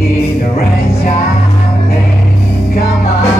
in the rain shine. Come on.